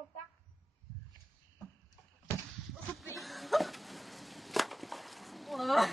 Dat. Oh,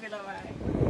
wil erbij.